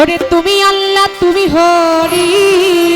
ওরে তুমি আল্লাহ তুমি হরি।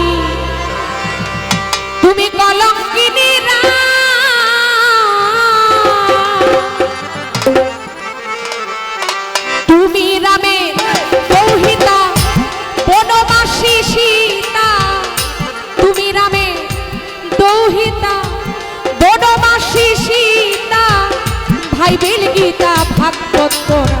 বাইবেল গীতা, ভাগবত তোরা।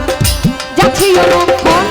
যাচ্ছি অলক্ষণ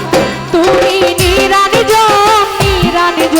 তুমি নিরানিজ নিরানিজ।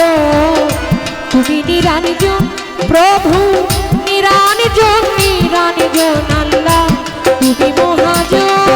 তুমি নিরানিজ, প্রভু, নিরানিজ নিরানিজ। আল্লাহ তুমি মহাজন।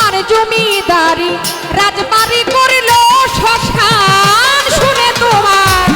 তোমার জমিদারি, রাজবাড়ি শ্মশান শুনে তোমার।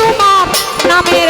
তোমার নামের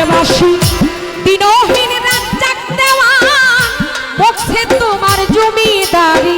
তোমার জমিদারি,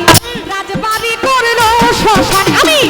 রাজবাড়ি করল শ্মশান। আমি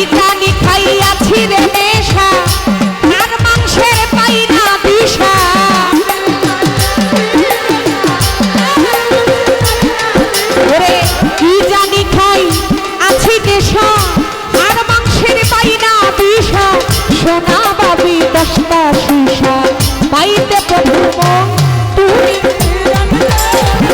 ইতা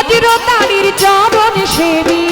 বজ্র তারির চরণ সেবি।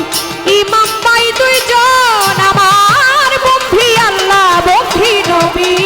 ইমাম পাই দুইজন, আমার বন্ধি আল্লাহ, বন্ধি নবী।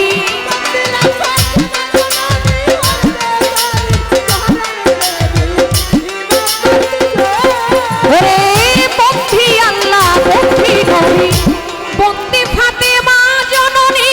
বন্দি ফাতে মা জননী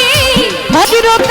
হজরত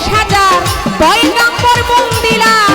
পঞ্চাশ হাজার কয় নম্বর মন্দিরা।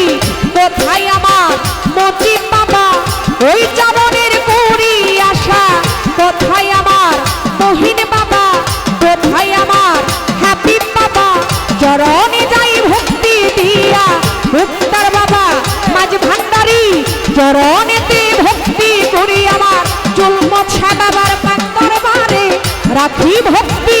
দরবারে রাখি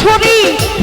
সুরেশ্বরী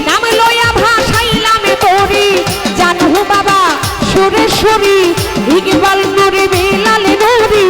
নাম লয়া ভাসাইলাম তোরি। জানহু বাবা সুরেশ্বরী ইকবাল নুরি, বিলাল নুরি,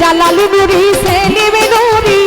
জালাল নুরি, সেলিম নুরি।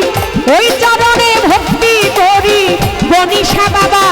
ওই চরণে ভক্তি করি বনিশা বাবা,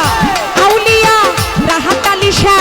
আউলিয়া, রাহাত আলিশা,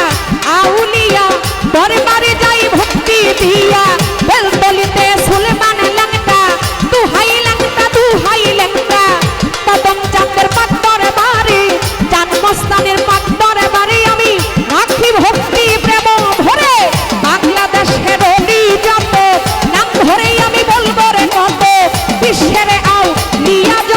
আউলিয়া দরবারে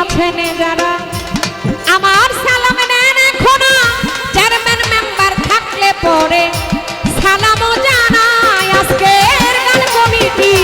আছেন যারা? আমার সালাম নেন চেয়ারম্যান মেম্বার থাকলে পরে সালামও কমিটি।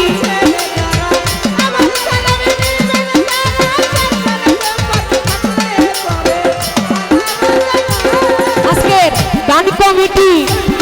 আজকের গান কমিটি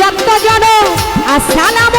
যত জন আসসালামু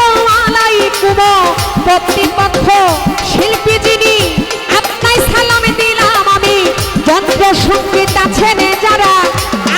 সংগীত আছেন যারা,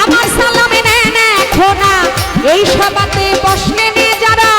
আমার এই সভাতে যারা,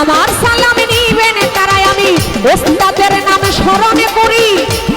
আমার সালাম নিবেন তারাই আমি ওস্তাদের নাম স্মরণে করি,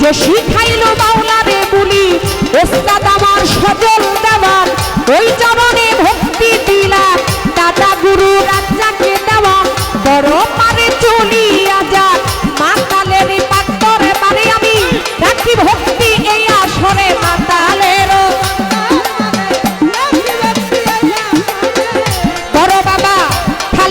যে শিখাইল বাউলারে বলি, ওস্তাদ আমার সজল দেওয়ার ওই চরণে